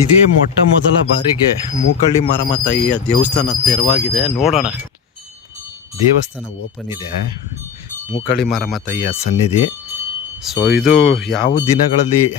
ಇದೇ ಮೊಟ್ಟ ಮೊದಲ ಬಾರಿಗೆ ಮೂಕಳ್ಳಿ ಮಾರಮ್ಮ ತಾಯಿಯ ದೇವಸ್ಥಾನ ತೆರವಾಗಿದೆ. ನೋಡೋಣ. ದೇವಸ್ಥಾನ ಓಪನ್ ಇದೆ. ಮೂಕಳ್ಳಿ ಮಾರಮ್ಮ ತಾಯಿಯ ಸನ್ನಿಧಿ. ಸೊ ಇದು ಯಾವ ದಿನಗಳಲ್ಲಿ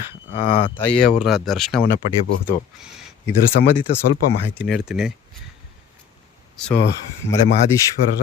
ತಾಯಿಯವರ ದರ್ಶನವನ್ನು ಪಡೆಯಬಹುದು? ಇದರ ಸಂಬಂಧಿತ ಸ್ವಲ್ಪ ಮಾಹಿತಿ ನೀಡ್ತೀನಿ. ಸೊ ಮಲೆ ಮಹಾದೇಶ್ವರರ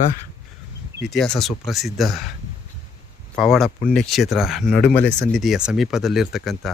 ಇತಿಹಾಸ ಸುಪ್ರಸಿದ್ಧ ಪವಾಡ ಪುಣ್ಯಕ್ಷೇತ್ರ ನಡುಮಲೆ ಸನ್ನಿಧಿಯ ಸಮೀಪದಲ್ಲಿರ್ತಕ್ಕಂಥ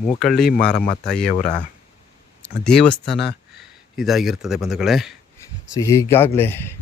ಮೂಕಳ್ಳಿ ಮಾರಮ್ಮ ತಾಯಿಯವರ ದೇವಸ್ಥಾನ ಇದಾಗಿರ್ತದೆ ಬಂಧುಗಳೇ. ಸೊ ಈಗಾಗಲೇ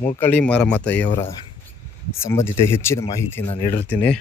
ಮೂಕಳ್ಳಿ ಮಾರಮ್ಮ ತಾಯಿಯವರ ಸಂಬಂಧಿತ ಹೆಚ್ಚಿನ ಮಾಹಿತಿಯನ್ನು ನೀಡಿರ್ತೀನಿ.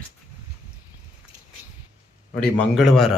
ನೋಡಿ, ಮಂಗಳವಾರ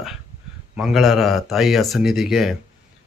ಮಂಗಳವಾರ ತಾಯಿಯ ಸನ್ನಿಧಿಗೆ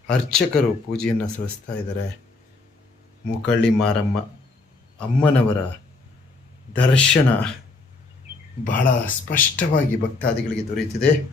ಅರ್ಚಕರು ಪೂಜೆಯನ್ನು ಸಲ್ಲಿಸ್ತಾ ಇದ್ದಾರೆ ಮೂಕಳ್ಳಿ ಮಾರಮ್ಮ ಅಮ್ಮನವರ ದರ್ಶನ ಬಹಳ ಸ್ಪಷ್ಟವಾಗಿ ಭಕ್ತಾದಿಗಳಿಗೆ ದೊರೆಯುತ್ತಿದೆ.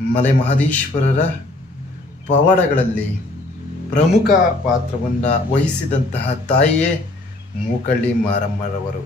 ಮಲೆ ಮಹದೇಶ್ವರರ ಪವಾಡಗಳಲ್ಲಿ ಪ್ರಮುಖ ಪಾತ್ರವನ್ನು ವಹಿಸಿದಂತಹ ತಾಯಿಯೇ ಮೂಕಳ್ಳಿ ಮಾರಮ್ಮರವರು.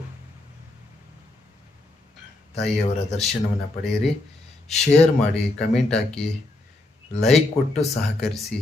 ತಾಯಿಯವರ ದರ್ಶನವನ್ನು ಪಡೆಯಿರಿ. ಶೇರ್ ಮಾಡಿ, ಕಮೆಂಟ್ ಹಾಕಿ, ಲೈಕ್ ಕೊಟ್ಟು ಸಹಕರಿಸಿ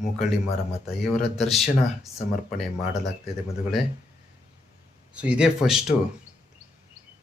ಮೂಕಳ್ಳಿ ಮಾರಮ್ಮ ತಾಯಿಯವರ ದರ್ಶನ ಸಮರ್ಪಣೆ ಮಾಡಲಾಗ್ತಾಯಿದೆ ಬಂಧುಗಳೇ. ಸೊ ಇದೇ ಫಸ್ಟು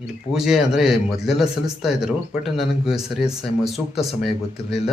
ಇಲ್ಲಿ ಪೂಜೆ ಅಂದರೆ ಮೊದಲೆಲ್ಲ ಸಲ್ಲಿಸ್ತಾ ಇದ್ದರು ಬಟ್ ನನಗೆ ಸರಿಯಾದ ಸಮಯ, ಸೂಕ್ತ ಸಮಯ ಗೊತ್ತಿರಲಿಲ್ಲ.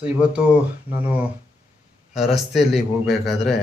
ಸೊ ಇವತ್ತು ನಾನು ರಸ್ತೆಯಲ್ಲಿ ಹೋಗಬೇಕಾದ್ರೆ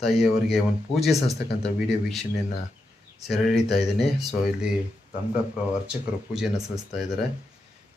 ತಾಯಿಯವರಿಗೆ ಒಂದು ಪೂಜೆ ಸಲ್ಲಿಸ್ತಕ್ಕಂಥ ವಿಡಿಯೋ ವೀಕ್ಷಣೆಯನ್ನು ಸೆರೆ ಹಿಡಿತಾ ಇದ್ದೀನಿ. ಸೊ ಇಲ್ಲಿ ತಮ್ಗಪ್ಪ ಅರ್ಚಕರು ಪೂಜೆಯನ್ನು ಸಲ್ಲಿಸ್ತಾ ಇದ್ದಾರೆ.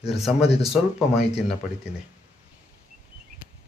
ಇದರ ಸಂಬಂಧಿತ ಸ್ವಲ್ಪ ಮಾಹಿತಿಯನ್ನು ಪಡಿತೀನಿ.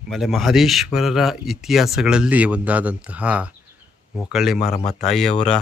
ಮಲೆ ಮಹದೇಶ್ವರರ ಇತಿಹಾಸಗಳಲ್ಲಿ ಒಂದಾದಂತಹ ಮೊಕಳ್ಳಿ ಮಾರಮ್ಮ ತಾಯಿಯವರ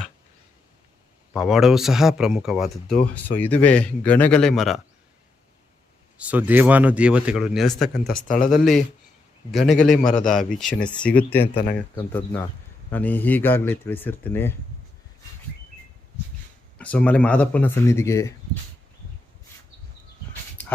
ಪವಾಡವೂ ಸಹ ಪ್ರಮುಖವಾದದ್ದು. ಸೊ ಇದುವೇ ಗಣಗಲೆ ಮರ. ಸೊ ದೇವಾನು ದೇವತೆಗಳು ನೆಲೆಸ್ತಕ್ಕಂಥ ಸ್ಥಳದಲ್ಲಿ ಗಣಗಲೆ ಮರದ ವೀಕ್ಷಣೆ ಸಿಗುತ್ತೆ ಅಂತ ನಾನು ಈಗಾಗಲೇ ತಿಳಿಸಿರ್ತೀನಿ. ಸೊ ಮಲೆ ಮಾದಪ್ಪನ ಸನ್ನಿಧಿಗೆ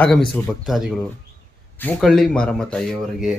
ಆಗಮಿಸುವ ಭಕ್ತಾದಿಗಳು ಮೂಕಳ್ಳಿ ಮಾರಮ್ಮ ತಾಯಿಯವರಿಗೆ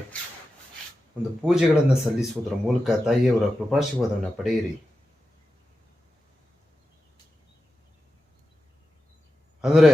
ಒಂದು ಪೂಜೆಗಳನ್ನು ಸಲ್ಲಿಸುವುದರ ಮೂಲಕ ತಾಯಿಯವರ ಕೃಪಾಶೀರ್ವಾದವನ್ನು ಪಡೆಯಿರಿ. ಅಂದರೆ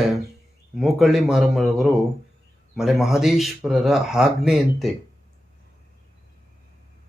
ಮೂಕಳ್ಳಿ ಮಾರಮ್ಮರವರು ಮಲೆ ಮಹದೇಶ್ವರರ ಆಜ್ಞೆಯಂತೆ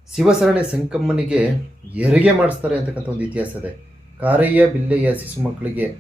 ಶಿವಸರಣೆ ಸಂಕಮ್ಮನಿಗೆ ಹೆರಿಗೆ ಮಾಡಿಸ್ತಾರೆ ಅಂತಕ್ಕಂಥ ಒಂದು ಇತಿಹಾಸ ಇದೆ. ಕಾರಯ್ಯ ಬಿಲ್ಲೆಯ ಶಿಶು ಮಕ್ಕಳಿಗೆ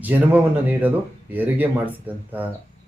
ಜನ್ಮವನ್ನು ನೀಡಲು ಹೆರಿಗೆ ಮಾಡಿಸಿದಂಥ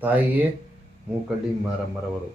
ತಾಯಿಯೇ ಮೂಕಳ್ಳಿ ಮಾರಮ್ಮರವರು.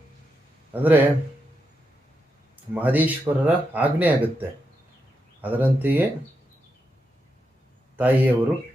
ಅಂದರೆ ಮಹದೇಶ್ವರರ ಆಜ್ಞೆ ಆಗುತ್ತೆ. ಅದರಂತೆಯೇ ತಾಯಿಯವರು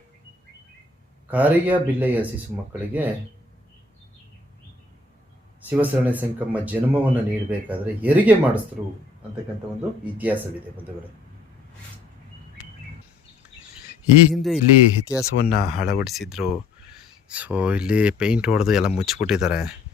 ಕಾರಿಯ ಬಿಲ್ಲೆಯ ಶಿಶು ಮಕ್ಕಳಿಗೆ ಶಿವಸರಣೆ ಸಂಕಮ್ಮ ಜನ್ಮವನ್ನು ನೀಡಬೇಕಾದ್ರೆ ಹೆರಿಗೆ ಮಾಡಿಸಿದ್ರು ಅಂತಕ್ಕಂಥ ಒಂದು ಇತಿಹಾಸವಿದೆ ಬಂಧುಗಳೇ. ಈ ಹಿಂದೆ ಇಲ್ಲಿ ಇತಿಹಾಸವನ್ನು ಅಳವಡಿಸಿದ್ರು. ಸೊ ಇಲ್ಲಿ ಪೇಂಟ್ ಹೊಡೆದು ಎಲ್ಲ ಮುಚ್ಚಿಬಿಟ್ಟಿದ್ದಾರೆ.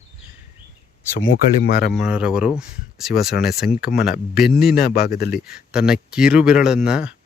ಸೊ ಮೂಕಳ್ಳಿ ಮಾರಮ್ಮನವರವರು ಶಿವಸರಣೆ ಸಂಕಮ್ಮನ ಬೆನ್ನಿನ ಭಾಗದಲ್ಲಿ ತನ್ನ ಕಿರುಬೆರಳನ್ನು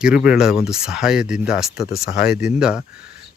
ಕಿರುಬೆರಳ ಒಂದು ಸಹಾಯದಿಂದ ಹಸ್ತದ ಸಹಾಯದಿಂದ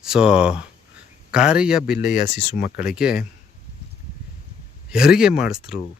ಸೊ ಕಾರಿಯ ಬಿಲ್ಲೆಯ ಶಿಶು ಮಕ್ಕಳಿಗೆ ಹೆರಿಗೆ ಮಾಡಿಸಿದ್ರು.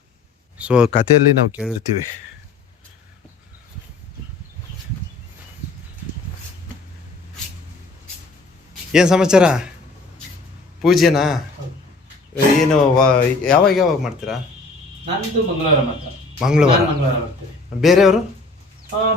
ಸೊ ಕಥೆಯಲ್ಲಿ ನಾವು ಕೇಳಿರ್ತೀವಿ. ಏನು ಸಮಾಚಾರ? ಪೂಜೆನಾ? ಏನು ಯಾವಾಗ ಯಾವಾಗ ಮಾಡ್ತೀರಾ? ಮಂಗಳವಾರ ಮಂಗಳವಾರ. ಬೇರೆಯವರು?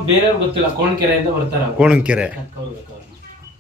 ಬೇರೆಯವ್ರು ಗೊತ್ತಿಲ್ಲ ಕೋಣಕೆರೆಯಿಂದ ಬರ್ತಾರೆ ಅವ್ರು. ಕೋಣಂಕೆರೆ. ಅವ್ರನ್ನ.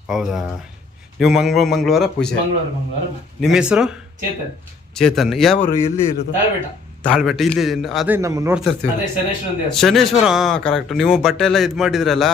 ಹೌದಾ? ನೀವು ಮಂಗಳ ಮಂಗಳವಾರ ಪೂಜೆ? ಮಂಗಳವಾರ ಮಂಗಳವಾರ ಮಾಡ್ತೀನಿ. ನಿಮ್ಮ ಹೆಸರು? ಚೇತನ್. ಚೇತನ್. ಯಾವರು ಎಲ್ಲಿ ಇರೋದು? ತಾಳ್ಬೇಟ ತಾಳ್ಬೆಟ್ಟ. ಇಲ್ಲಿ ಅದೇ ನಮ್ಮ ನೋಡ್ತಾ ಇರ್ತೀವಿ. ಅದೇ ಶನೇಶ್ವರ ದೇವಸ್ಥಾನ. ಶನೇಶ್ವರ ಹಾಂ ಕರೆಕ್ಟ್ ನೀವು ಬಟ್ಟೆ ಎಲ್ಲ ಇದು ಮಾಡಿದ್ರಲ್ಲ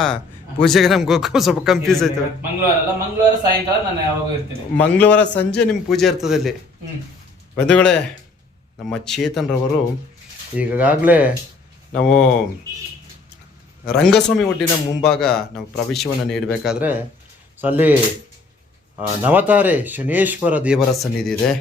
ಪೂಜೆಗೆ ನಮ್ಗೆ ಹೋಗೋ ಸ್ವಲ್ಪ ಕನ್ಫ್ಯೂಸ್ ಆಯ್ತು ಮಂಗಳವಾರ ಅಲ್ಲ ಮಂಗಳವಾರ ಸಾಯಂಕಾಲ ನಾನು ಯಾವಾಗ ಇರ್ತೀನಿ. ಮಂಗಳವಾರ ಸಂಜೆ ನಿಮ್ಮ ಪೂಜೆ ಇರ್ತದೆ ಇಲ್ಲಿ. ಹ್ಮ್. ಬಂಧುಗಳೇ ನಮ್ಮ ಚೇತನ್ರವರು ಈಗಾಗಲೇ ನಾವು ರಂಗಸ್ವಾಮಿ ಒಡ್ಡಿನ ಮುಂಭಾಗ ನಾವು ಪ್ರವೇಶವನ್ನು ನೀಡಬೇಕಾದ್ರೆ ಸೊ ಅಲ್ಲಿ ನವತಾರೆ ಶನೇಶ್ವರ ದೇವರ ಸನ್ನಿಧಿ ಇದೆ.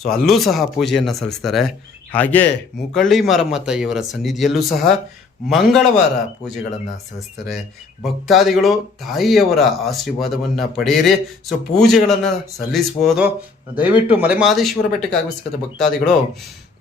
ಸೊ ಅಲ್ಲೂ ಸಹ ಪೂಜೆಯನ್ನು ಸಲ್ಲಿಸ್ತಾರೆ. ಹಾಗೆ ಮುಕಳ್ಳಿ ಮಾರಮ್ಮ ತಾಯಿಯವರ ಸನ್ನಿಧಿಯಲ್ಲೂ ಸಹ ಮಂಗಳವಾರ ಪೂಜೆಗಳನ್ನು ಸಲ್ಲಿಸ್ತಾರೆ. ಭಕ್ತಾದಿಗಳು ತಾಯಿಯವರ ಆಶೀರ್ವಾದವನ್ನು ಪಡೆಯಿರಿ. ಸೊ ಪೂಜೆಗಳನ್ನು ಸಲ್ಲಿಸ್ಬೋದು. ದಯವಿಟ್ಟು ಮಲೆಮಹದೇಶ್ವರ ಬೆಟ್ಟಕ್ಕೆ ಆಗಮಿಸ್ತಕ್ಕಂಥ ಭಕ್ತಾದಿಗಳು,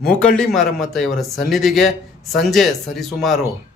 ಮೂಕಳ್ಳಿ ಮಾರಮ್ಮ ತಾಯಿಯವರ ಸನ್ನಿಧಿಗೆ ಸಂಜೆ ಸರಿಸುಮಾರು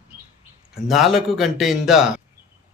ನಾಲ್ಕು ಗಂಟೆಯಿಂದ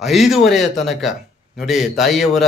ಐದೂವರೆಯ ತನಕ. ನೋಡಿ, ತಾಯಿಯವರ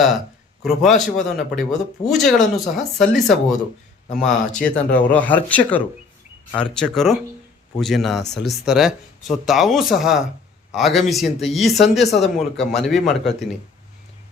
ಕೃಪಾಶೀರ್ವಾದವನ್ನು ಪಡೆಯಬಹುದು ಪೂಜೆಗಳನ್ನು ಸಹ ಸಲ್ಲಿಸಬಹುದು. ನಮ್ಮ ಚೇತನರವರು ಅರ್ಚಕರು. ಅರ್ಚಕರು ಪೂಜೆನ ಸಲ್ಲಿಸ್ತಾರೆ. ಸೊ ತಾವೂ ಸಹ ಆಗಮಿಸಿ ಅಂತ ಈ ಸಂದೇಶದ ಮೂಲಕ ಮನವಿ ಮಾಡ್ಕೊಳ್ತೀನಿ.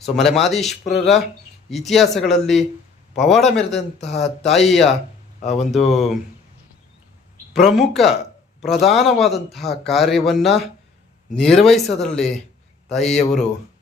ಸೊ ಮಲೆಮಾದೇಶ್ವರರ ಇತಿಹಾಸಗಳಲ್ಲಿ ಪವಾಡ ಮೆರೆದಂತಹ ತಾಯಿಯ ಒಂದು ಪ್ರಮುಖ ಪ್ರಧಾನವಾದಂತಹ ಕಾರ್ಯವನ್ನು ನಿರ್ವಹಿಸೋದ್ರಲ್ಲಿ ತಾಯಿಯವರು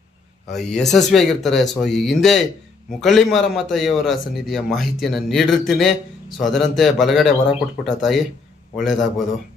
ಯಶಸ್ವಿಯಾಗಿರ್ತಾರೆ. ಸೊ, ಈ ಹಿಂದೆ ಮುಕಳ್ಳಿ ಮಾರಮ್ಮ ತಾಯಿಯವರ ಸನ್ನಿಧಿಯ ಮಾಹಿತಿಯನ್ನು ನೀಡಿರ್ತೀನಿ. ಸೊ, ಅದರಂತೆ ಬಲಗಡೆ ಹೊರ ಕೊಟ್ಬಿಟ್ಟ ತಾಯಿ ಒಳ್ಳೆಯದಾಗ್ಬೋದು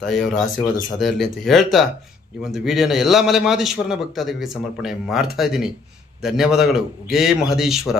ತಾಯಿಯವರ ಆಶೀರ್ವಾದ ಸದೆಯಲ್ಲಿ ಅಂತ ಹೇಳ್ತಾ ಈ ಒಂದು ವಿಡಿಯೋನ ಎಲ್ಲ ಮಲೆ ಮಹದೇಶ್ವರನ ಭಕ್ತಾದಿಗಳಿಗೆ ಸಮರ್ಪಣೆ ಮಾಡ್ತಾ ಇದ್ದೀನಿ. ಧನ್ಯವಾದಗಳು. ಉಗೇ ಮಹದೇಶ್ವರ,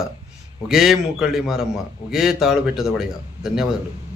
ಉಗೇ ಮುಕಳ್ಳಿ ಮಾರಮ್ಮ, ಉಗೇ ತಾಳು ಬೆಟ್ಟದ ಒಡೆಯ. ಧನ್ಯವಾದಗಳು.